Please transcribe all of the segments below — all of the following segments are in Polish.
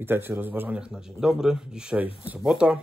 Witajcie w rozważaniach na dzień dobry. Dzisiaj sobota.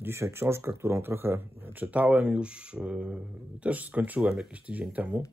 Dzisiaj książka, którą trochę czytałem już, yy, też skończyłem jakiś tydzień temu.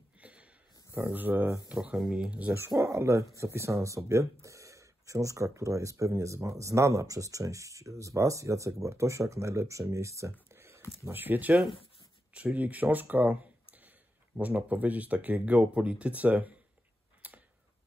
Także trochę mi zeszło, ale zapisałem sobie. Książka, która jest pewnie znana przez część z Was. Jacek Bartosiak, Najlepsze miejsce na świecie. Czyli książka, można powiedzieć, takiej geopolityce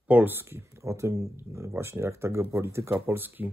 Polski. O tym właśnie, jak ta geopolityka Polski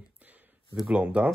wygląda.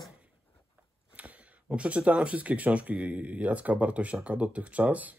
No, przeczytałem wszystkie książki Jacka Bartosiaka dotychczas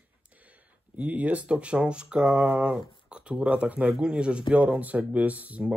i jest to książka, która tak najogólniej rzecz biorąc jakby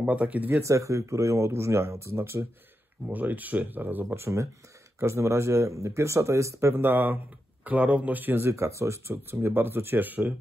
ma takie dwie cechy, które ją odróżniają, to znaczy może i trzy, zaraz zobaczymy. W każdym razie pierwsza to jest pewna klarowność języka, coś co, co mnie bardzo cieszy.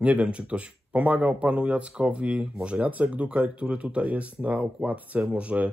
Nie wiem, czy ktoś pomagał panu Jackowi, może Jacek Dukaj, który tutaj jest na okładce, może,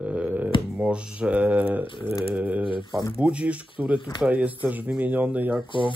yy, może yy, pan Budzisz, który tutaj jest też wymieniony jako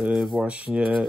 yy, właśnie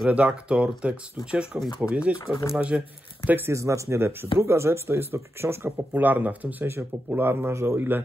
redaktor tekstu. Ciężko mi powiedzieć, w każdym razie tekst jest znacznie lepszy. Druga rzecz to jest to książka popularna, w tym sensie popularna, że o ile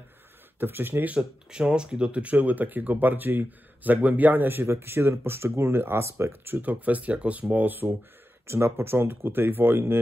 te wcześniejsze książki dotyczyły takiego bardziej zagłębiania się w jakiś jeden poszczególny aspekt, czy to kwestia kosmosu, czy na początku tej wojny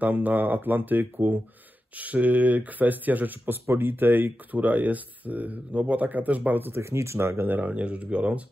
tam na Atlantyku, czy kwestia Rzeczypospolitej, która jest, no była taka też bardzo techniczna generalnie rzecz biorąc.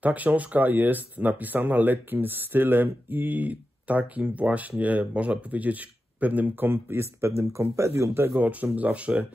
Ta książka jest napisana lekkim stylem i takim właśnie, można powiedzieć, pewnym, jest pewnym kompedium tego, o czym zawsze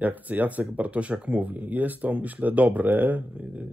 jak Jacek Bartosiak mówi. Jest to, myślę, dobre,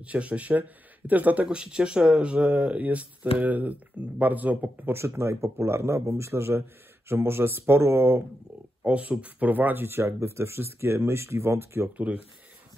cieszę się. I też dlatego się cieszę, że jest e, bardzo poczytna i popularna, bo myślę, że, że może sporo osób wprowadzić jakby w te wszystkie myśli, wątki, o których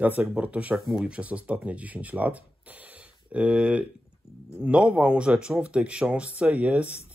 Jacek Bartosiak mówi przez ostatnie 10 lat. E, nową rzeczą w tej książce jest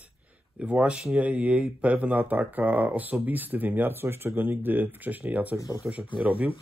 właśnie jej pewna taka osobisty wymiar, coś czego nigdy wcześniej Jacek Bartosiak nie robił.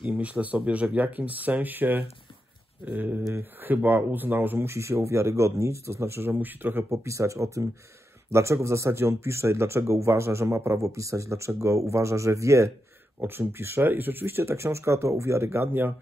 I myślę sobie, że w jakimś sensie yy, chyba uznał, że musi się uwiarygodnić, to znaczy, że musi trochę popisać o tym, dlaczego w zasadzie on pisze i dlaczego uważa, że ma prawo pisać, dlaczego uważa, że wie, o czym pisze. I rzeczywiście ta książka to uwiarygadnia.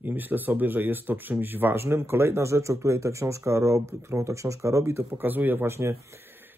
I myślę sobie, że jest to czymś ważnym. Kolejna rzecz, o której ta książka którą ta książka robi, to pokazuje właśnie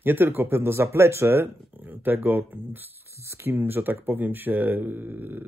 nie tylko pewno zaplecze tego, z kim, że tak powiem, się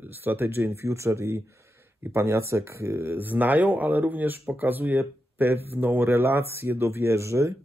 y, Strategy in Future i, i pan Jacek y, znają, ale również pokazuje pewną relację do wieży,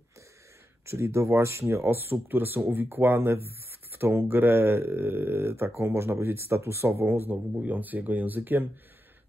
czyli do właśnie osób, które są uwikłane w, w tą grę y, taką, można powiedzieć, statusową, znowu mówiąc jego językiem,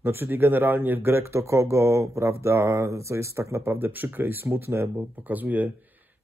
no czyli generalnie w grę kto kogo, prawda, co jest tak naprawdę przykre i smutne, bo pokazuje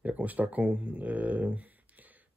jakąś taką,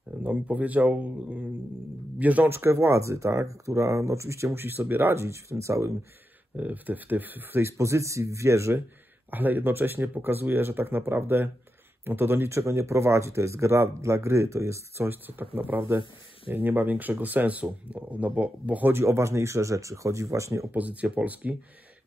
e, no mi powiedział, mm, bieżączkę władzy, tak? która no, oczywiście musi sobie radzić w tym całym, e, w, te, w, te, w tej pozycji wieży, ale jednocześnie pokazuje, że tak naprawdę no, to do niczego nie prowadzi. To jest gra dla gry, to jest coś, co tak naprawdę nie ma większego sensu, no, no bo, bo chodzi o ważniejsze rzeczy. Chodzi właśnie o pozycję Polski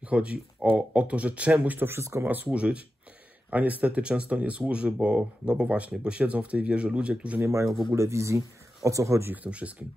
i chodzi o, o to, że czemuś to wszystko ma służyć a niestety często nie służy, bo, no bo właśnie, bo siedzą w tej wieży ludzie, którzy nie mają w ogóle wizji, o co chodzi w tym wszystkim.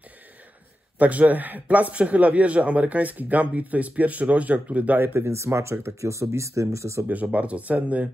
Także Plac przechyla wieżę, amerykański gambit, to jest pierwszy rozdział, który daje pewien smaczek taki osobisty, myślę sobie, że bardzo cenny.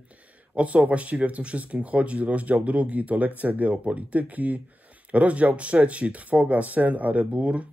O co właściwie w tym wszystkim chodzi? Rozdział drugi to lekcja geopolityki. Rozdział trzeci, trwoga, sen, arebur,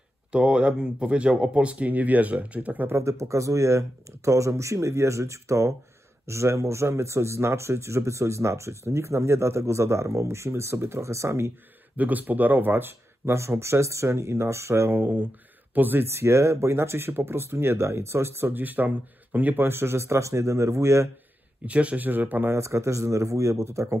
to ja bym powiedział o polskiej niewierze, czyli tak naprawdę pokazuje to, że musimy wierzyć w to, że możemy coś znaczyć, żeby coś znaczyć. No, nikt nam nie da tego za darmo. Musimy sobie trochę sami wygospodarować naszą przestrzeń i naszą pozycję, bo inaczej się po prostu nie da. I coś, co gdzieś tam, no mnie powiem szczerze, strasznie denerwuje i cieszę się, że pana Jacka też denerwuje, bo to taką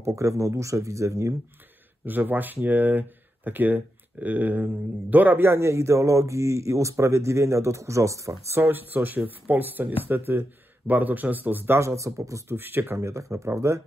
pokrewną duszę widzę w nim, że właśnie takie dorabianie ideologii i usprawiedliwienia do tchórzostwa. Coś, co się w Polsce niestety bardzo często zdarza, co po prostu wścieka mnie tak naprawdę,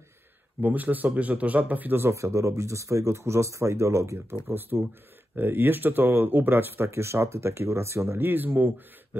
bo myślę sobie, że to żadna filozofia dorobić do swojego tchórzostwa ideologię. Po prostu e, i jeszcze to ubrać w takie szaty takiego racjonalizmu, e,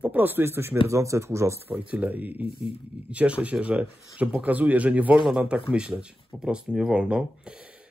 po prostu jest to śmierdzące tchórzostwo i tyle. I, i, i cieszę się, że, że pokazuje, że nie wolno nam tak myśleć. Po prostu nie wolno.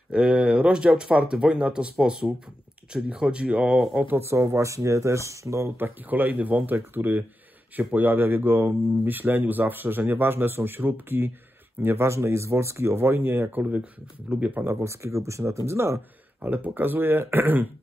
E, rozdział czwarty, wojna to sposób, czyli chodzi o, o to, co właśnie też, no, taki kolejny wątek, który się pojawia w jego myśleniu zawsze, że nieważne są śrubki, nieważne jest Wolski o wojnie, jakkolwiek lubię pana Wolskiego, bo się na tym zna, ale pokazuje,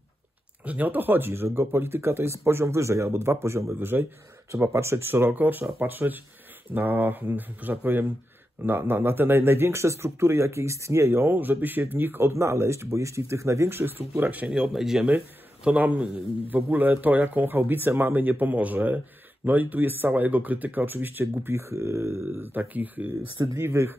że nie o to chodzi, że geopolityka to jest poziom wyżej albo dwa poziomy wyżej. Trzeba patrzeć szeroko, trzeba patrzeć na, że tak powiem, na, na, na te naj, największe struktury, jakie istnieją, żeby się w nich odnaleźć, bo jeśli w tych największych strukturach się nie odnajdziemy, to nam w ogóle to, jaką haubicę mamy, nie pomoże. No i tu jest cała jego krytyka oczywiście głupich, y, takich y, wstydliwych,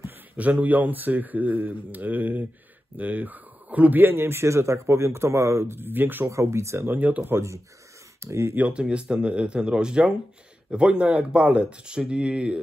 żenujących, y, chlubieniem się, że tak powiem, kto ma większą haubicę. No nie o to chodzi. I, i o tym jest ten, ten rozdział. Wojna jak balet, czyli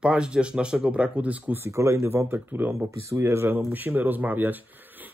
paździerz naszego braku dyskusji. Kolejny wątek, który on opisuje, że no musimy rozmawiać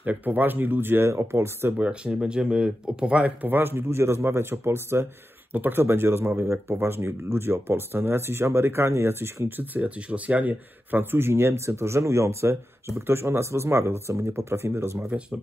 jak poważni ludzie o Polsce, bo jak się nie będziemy, jak poważni ludzie rozmawiać o Polsce, no to kto będzie rozmawiał jak poważni ludzie o Polsce? No jacyś Amerykanie, jacyś Chińczycy, jacyś Rosjanie, Francuzi, Niemcy, to żenujące, żeby ktoś o nas rozmawiał. To co, my nie potrafimy rozmawiać? No,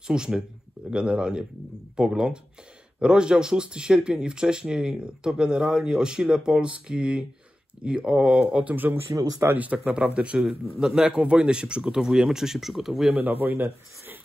słuszny generalnie pogląd. Rozdział 6 sierpień i wcześniej to generalnie o sile Polski i o, o tym, że musimy ustalić tak naprawdę, czy na, na jaką wojnę się przygotowujemy, czy się przygotowujemy na wojnę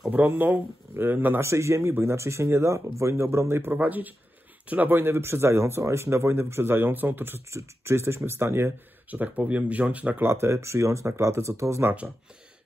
obronną e, na naszej ziemi, bo inaczej się nie da wojny obronnej prowadzić, czy na wojnę wyprzedzającą, a jeśli na wojnę wyprzedzającą, to czy, czy, czy jesteśmy w stanie, że tak powiem, wziąć na klatę, przyjąć na klatę, co to oznacza.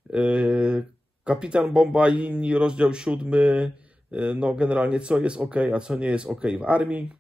Yy, kapitan Bomba i inni, rozdział siódmy, yy, no generalnie co jest ok, a co nie jest ok w armii.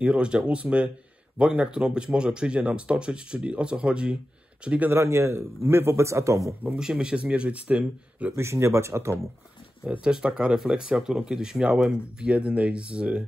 I rozdział ósmy, wojna, którą być może przyjdzie nam stoczyć, czyli o co chodzi, czyli generalnie my wobec atomu. No musimy się zmierzyć z tym, żeby się nie bać atomu. Yy, też taka refleksja, którą kiedyś miałem w jednej z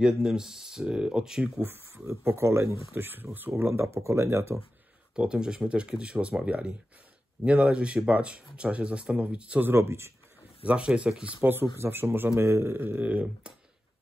jednym z y, odcinków pokoleń, jak ktoś ogląda pokolenia, to, to o tym żeśmy też kiedyś rozmawiali. Nie należy się bać, trzeba się zastanowić, co zrobić. Zawsze jest jakiś sposób, zawsze możemy.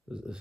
Yy,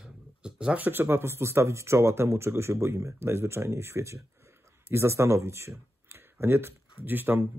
zawsze trzeba po prostu stawić czoła temu, czego się boimy najzwyczajniej w świecie i zastanowić się, a nie gdzieś tam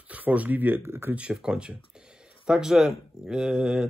y, trwożliwie kryć się w kącie. Także,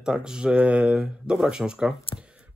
także dobra książka.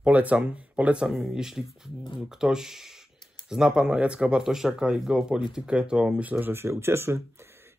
Polecam. Polecam, jeśli ktoś zna pana Jacka Bartosiaka i geopolitykę, to myślę, że się ucieszy.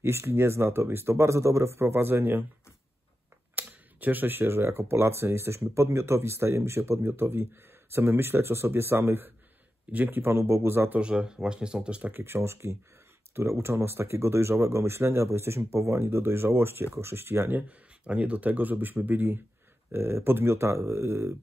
Jeśli nie zna, to jest to bardzo dobre wprowadzenie. Cieszę się, że jako Polacy jesteśmy podmiotowi, stajemy się podmiotowi, chcemy myśleć o sobie samych. I dzięki Panu Bogu za to, że właśnie są też takie książki, które uczą nas takiego dojrzałego myślenia, bo jesteśmy powołani do dojrzałości jako chrześcijanie, a nie do tego, żebyśmy byli podmiota, e,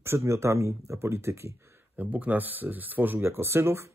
przedmiotami polityki. Bóg nas stworzył jako synów,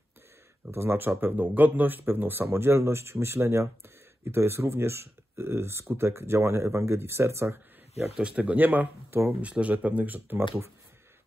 to oznacza pewną godność, pewną samodzielność myślenia i to jest również e, skutek działania Ewangelii w sercach. Jak ktoś tego nie ma, to myślę, że pewnych tematów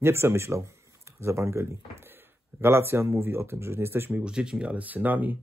nie przemyślał z Ewangelii. Galacjan mówi o tym, że nie jesteśmy już dziećmi, ale synami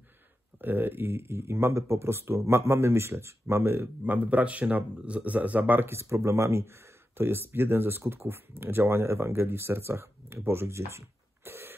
i, i, i mamy po prostu, ma, mamy myśleć, mamy, mamy brać się na, za, za barki z problemami, to jest jeden ze skutków działania Ewangelii w sercach Bożych dzieci.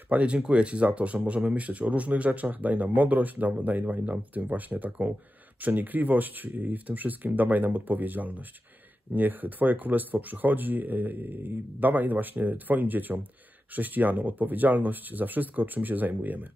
Panie, dziękuję Ci za to, że możemy myśleć o różnych rzeczach. Daj nam mądrość, daj, daj nam w tym właśnie taką przenikliwość i w tym wszystkim dawaj nam odpowiedzialność. Niech Twoje królestwo przychodzi i dawaj właśnie Twoim dzieciom, chrześcijanom, odpowiedzialność za wszystko, czym się zajmujemy.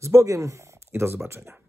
Z Bogiem i do zobaczenia.